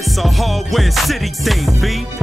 It's a hardware city thing, B.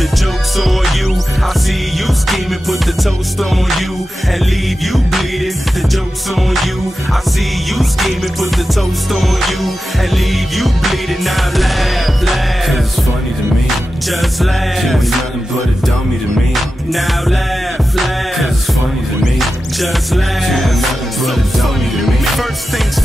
The joke's on you. I see you scheming, put the toast on you and leave you bleeding. The joke's on you. I see you scheming, put the toast on you and leave you bleeding. Now laugh, laugh, Cause it's funny to me. just laugh. ain't nothing but a dummy to me. Now laugh, Cause it's funny to me. just laugh.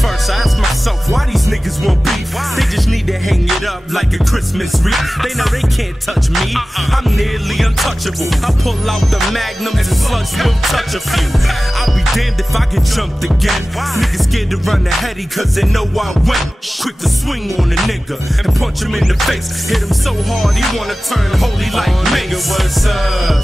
First I ask myself why these niggas want beef. They just need to hang it up like a Christmas wreath. Uh-uh. They know they can't touch me. Uh-uh. I'm nearly untouchable. I pull out the magnums and slugs will touch a few. I'll be damned if I get jumped again. Niggas scared to run the heady cause they know I went. Quick to swing on a nigga and punch him in the face. Hit him so hard he wanna turn holy like nigga. What's up,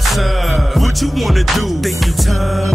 sir? What you wanna do? Think you tough,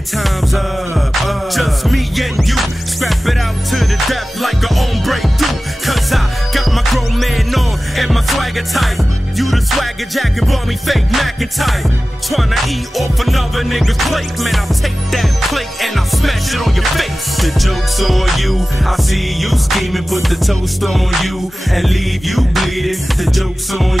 Your time's up. Just me and you. Scrap it out to the death like a ombre do. Cause I got my grown man on and my swagger tight. You the swagger jacket, bought me fake McIntyre. Tryna eat off another nigga's plate. Man, I'll take that plate and I'll smash it on your face. The joke's on you. I see you scheming, put the toast on you and leave you bleeding. The joke's on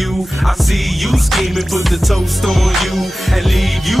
you. I see you scheming, put the toast on you and leave you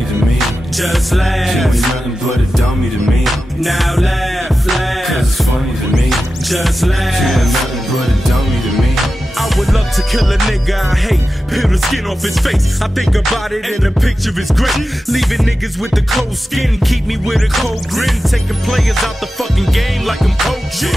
Cause it's funny to me. just You laugh. ain't nothing but a dummy to me. Now laugh, laugh. Cause it's funny to me. just You ain't laugh. nothing but a dummy to me. I would love to kill a nigga I hate, peel the skin off his face. I think about it and the picture is great. Leaving niggas with the cold skin, keep me with a cold grin. Taking players out the fucking game like I'm coaching.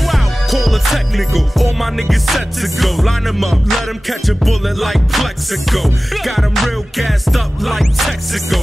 Call a technical, all my niggas set to go. Line them up, let them catch a bullet like Plaxico. Got them real gassed up like Texaco.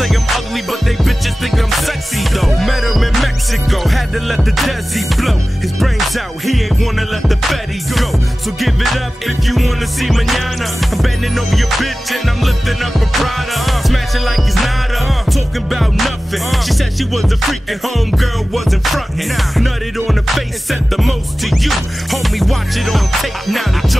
Say I'm ugly, but they bitches think I'm sexy though. Met him in Mexico, had to let the Desi blow. His brains out, he ain't wanna let the fatty go. So give it up if you wanna see mañana. I'm bending over your bitch and I'm lifting up a Prada. Smashing like it's nada, talking about nothing. She said she was a freak and homegirl wasn't frontin'. Nutted on the face, said the most to you. Homie, watch it on tape, now the joke's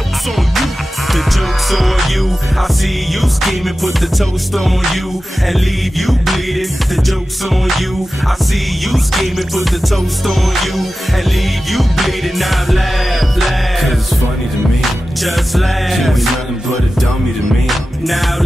I see you scheming, put the toast on you and leave you bleeding. The joke's on you. I see you scheming, put the toast on you and leave you bleeding. Now laugh, laugh, Cause it's funny to me. just You laugh. ain't nothing but a dummy to me. Now